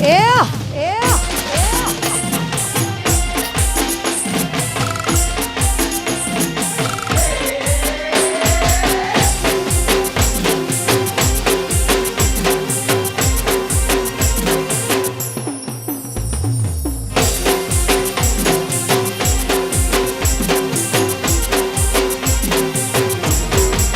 એ એ મોજ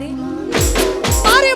કાગડી મારી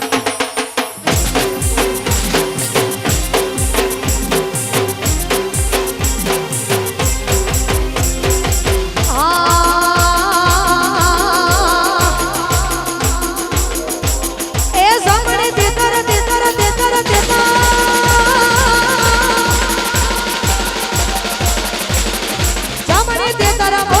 સાંભળે તેતર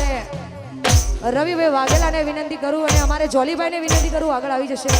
અને રવિભાઈ વાઘેલાને વિનંતી કરું અને અમારે જોલીભાઈને વિનંતી કરું, આગળ આવી જશે.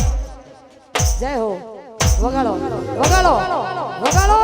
જય હો. વગાડો. વગાડો. વગાડો.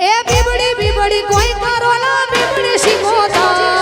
એ બીબડી બીબડી કોઈ તારો ના બીબડી શીખો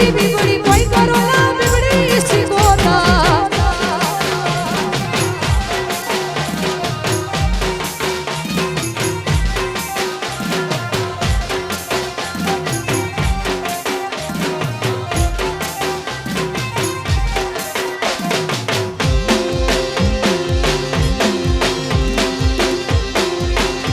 baby.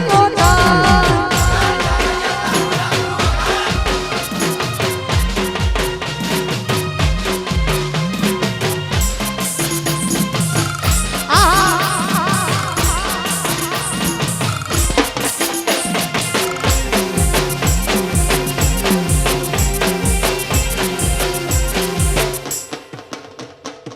de.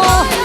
આવો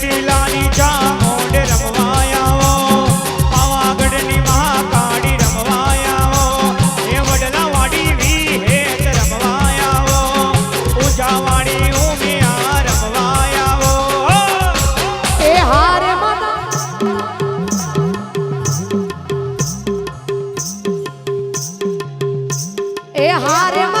એ હારે માતા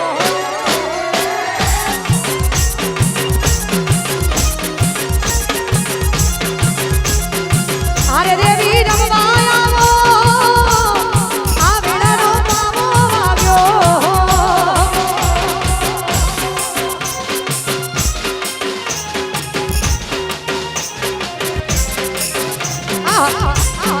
Oh.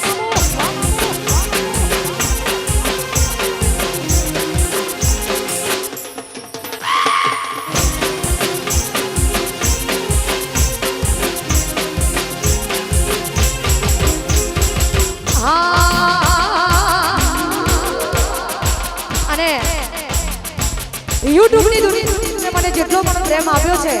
યુટ્યુબની મને જેટલો પણ પ્રેમ આપ્યો છે.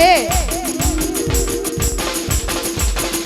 એ.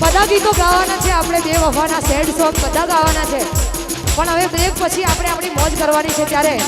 બધા ગીતો ગાવાના છે, આપણે બે વફાના સેડ સોંગ બધા ગાવાના છે. પણ હવે બ્રેક પછી આપણે આપણી મોજ કરવાની છે ત્યારે.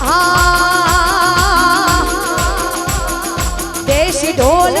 હા દેશી ઢોલ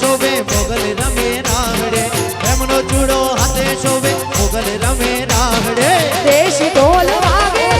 શોભે, મોગલ રમે રાવડે એમનો ચૂડો હાથે શોભે, મોગલ રમે રાવડે દેશ ઢોલ વાગે.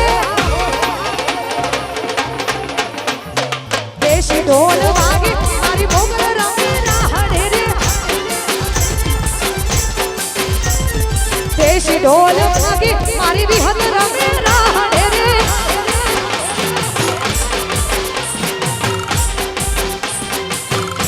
દેશ ઢોલ વાગે, મારી મોગલ રમે રાવડે દેશી ઢોલ